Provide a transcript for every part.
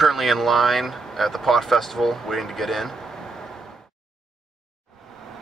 currently in line at the Pot Festival, waiting to get in.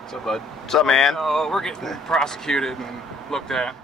What's up, bud? What's up, man? Oh, we're getting prosecuted and looked at.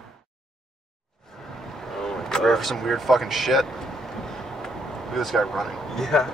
Oh my Ready for some weird fucking shit? Look at this guy running. Yeah.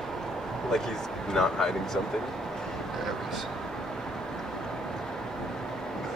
Like he's not hiding something. There he is.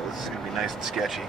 This is gonna be nice and sketchy.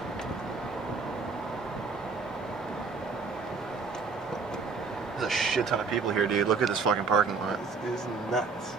There's a shit ton of people here, dude. Look at this fucking parking lot. This is nuts.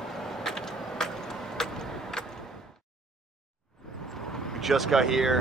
We just got here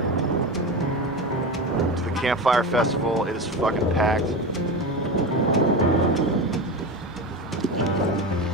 to the Campfire Festival. It is fucking packed.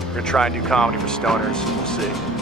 We're gonna try and do comedy for stoners. We'll see.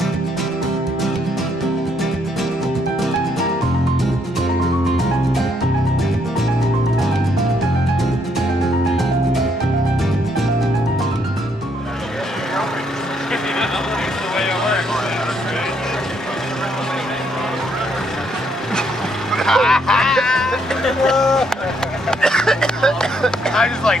I just like.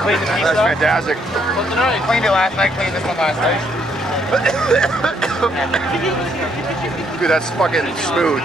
Clean the That's fantastic. Cleaned it last night, cleaned this one last night. Dude, that's fucking smooth.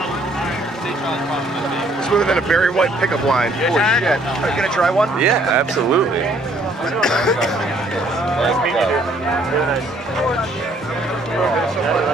Smoother than a Barry White pickup line. Holy shit. Are you gonna try one? Yeah, absolutely.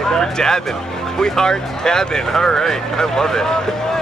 We're dabbing. We are dabbing. All right. I love it.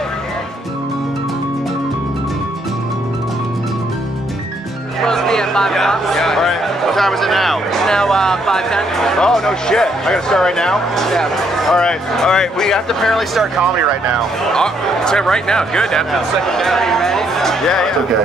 supposed to be at 5 o'clock. All right. What time is it now? It's now uh, 5.10. Oh, no shit. I gotta start right now? Yeah. All right. All right. We have to apparently start comedy right now. Oh, so right now, good. After the second Are you ready? Yeah, yeah. Okay.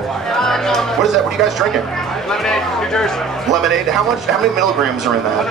What is that? What are you guys drinking? Lemonade, New Jersey. Lemonade. How much? How many milligrams are in that?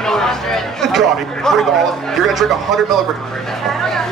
Good God, you're all. of- You're gonna drink 100 milligrams.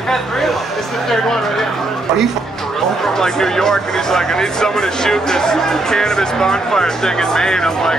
Had three of them. This the third one right here. Are you? f- from like New York, and he's like, I need someone to shoot this cannabis bonfire thing in Maine. I'm like,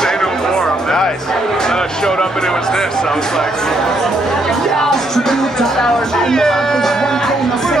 say no more. I'm Nice. And I showed up and it was this. I was like,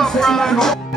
Oh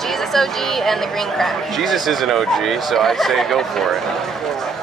Jesus OG and the green crack. Jesus is an OG, so I say go for it.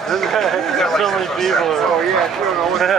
so many people. Oh yeah, I don't know what.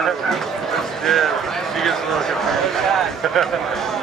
yeah, she gets a little confused.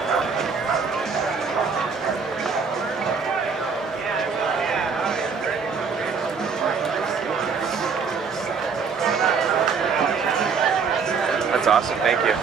That's awesome. Thank you.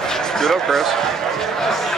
Good up, Chris.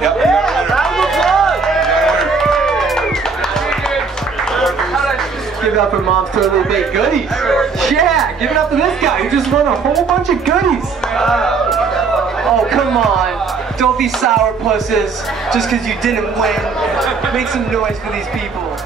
Yep. Yeah, round of applause. Give it up for Mom's Totally Baked Goodies. Yeah, give it up to this guy who just won a whole bunch of goodies. Oh, come on. Don't be sourpusses just because you didn't win. Make some noise for these people.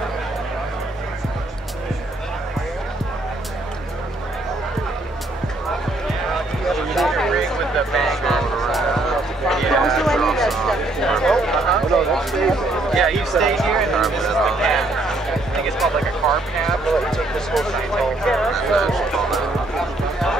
Stay here and then this is the cab. I think it's called like a carb cap. You take this whole thing.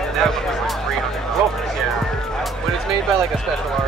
And that one was like 300. Yeah. When it's made by like a special artist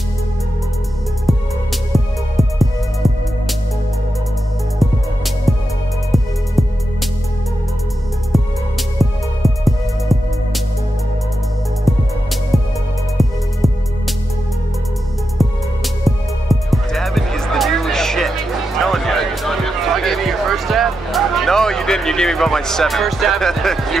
first half? No, you didn't. You gave me about my seven. First half. you,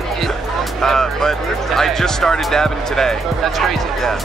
uh, but I just started dabbing today. That's crazy. Yeah.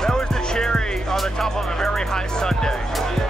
That was the cherry on the top of a very high Sunday.